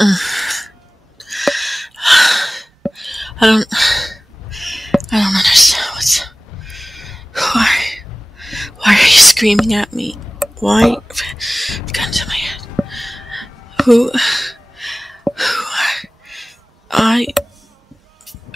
I don't. I don't understand what's. Why? Why are you screaming at me? Why? Gun to my head. Who? Who are. I.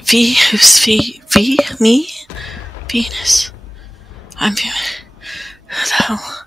V? Who's V? V? Me? Venus. I'm. Who the hell?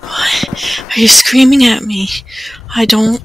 Why are you screaming at me? I don't.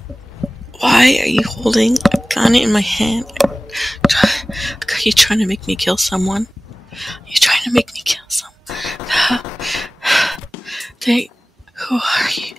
Why are you holding a gun in my hand? Are you trying to make me kill someone? Are you trying to make me kill someone? They. Who are you?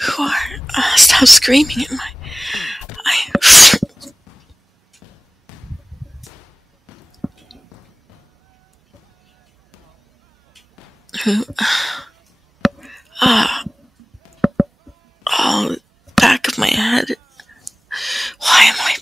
Who are. Uh, stop screaming at my. I. Who. Ah. Oh, back of my head. Why am I.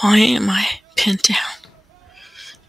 Why am I pinned down?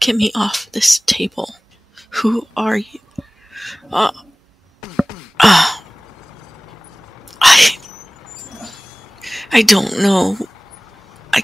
Get me off this table. Who are you? Uh. Uh. I. I don't know. I.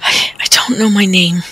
I, I don't know my name.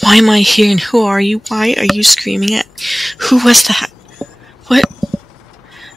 Why am I here and who are you? Why are you screaming at Who was that? What?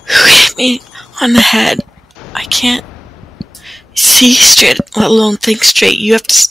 Who hit me on the head? I can't see straight, let alone think straight. You have to.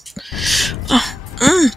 Oh, mm.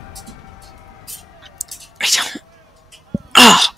I don't. Oh.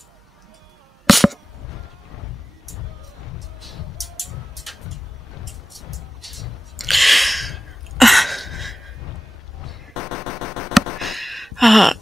Uh,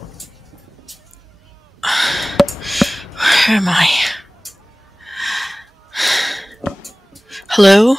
where am I? Hello?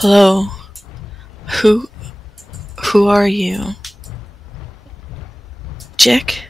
Hello? Who? Who are you? Jack?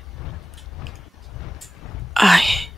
I.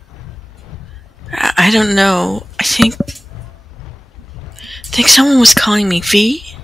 I don't know. I think. I think someone was calling me V?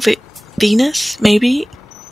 V- Venus? Maybe?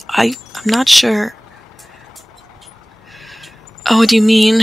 I. I'm not sure. Oh, do you mean?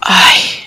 I.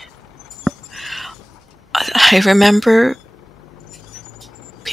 I remember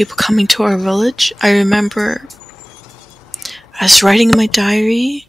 people coming to our village. I remember I was writing in my diary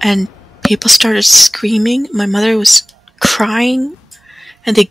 and people started screaming. My mother was crying and they,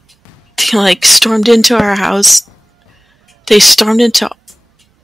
they like stormed into our house. They stormed into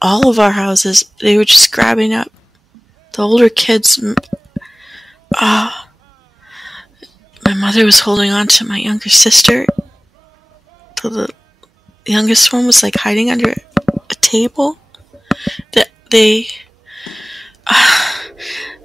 all of our houses. They were just grabbing up the older kids. Ah. my mother was holding on to my younger sister. So the youngest one was like hiding under table. That they, uh,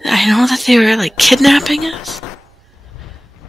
I know that they were like kidnapping us,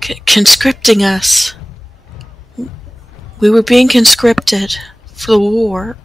C- conscripting us. We were being conscripted for the war.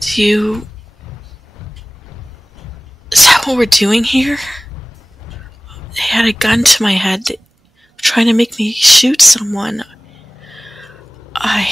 Do you? Is that what we're doing here? They had a gun to my head, trying to make me shoot someone. I.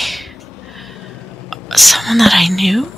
Someone that I knew?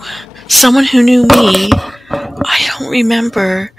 Someone who knew me? I don't remember.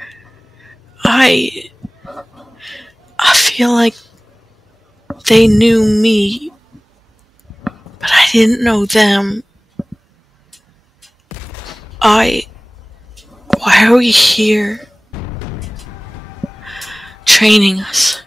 I. I feel like they knew me, but I didn't know them. I. Why are we here? Training us.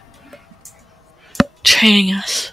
Training us.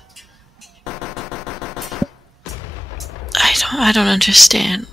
I don't understand.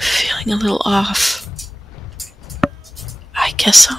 Feeling a little off. I guess so.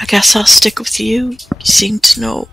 I guess I'll stick with you. You seem to know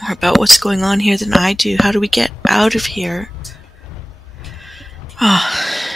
more about what's going on here than I do. How do we get out of here? Oh.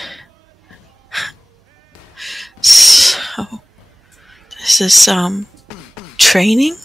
So, this is, um, training?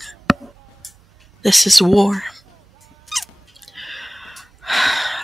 This is war.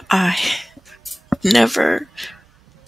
I never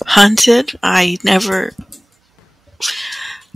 hunted. I never.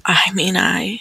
I mean, I.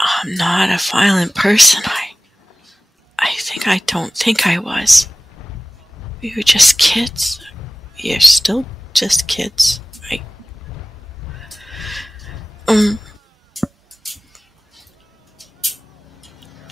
I'm not a violent person. I. I think I don't think I was. We were just kids. We are still just kids, right? Um.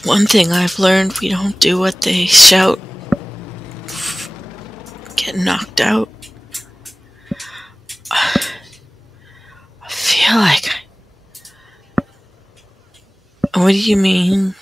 One thing I've learned we don't do what they shout. Get knocked out. I feel like. What do you mean?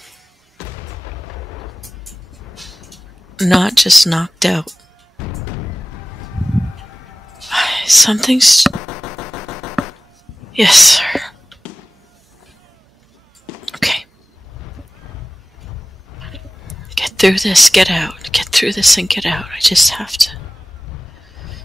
Not just knocked out. Something's. Yes, sir. Okay. Get through this, get out. Get through this and get out. I just have to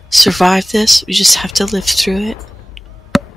survive this. We just have to live through it.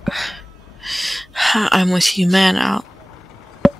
I'm with you, man. I'll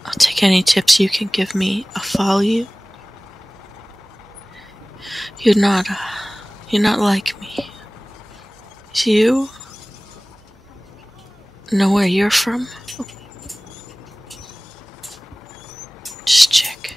I'll take any tips you can give me. I'll follow you. You're not uh, you're not like me. Do you know where you're from? Just check.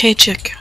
Okay, check.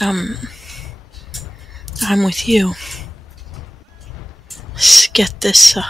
Um, I'm with you. Let's get this, uh,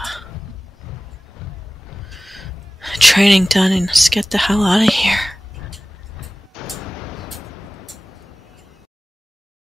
training done and let's get the hell out of here.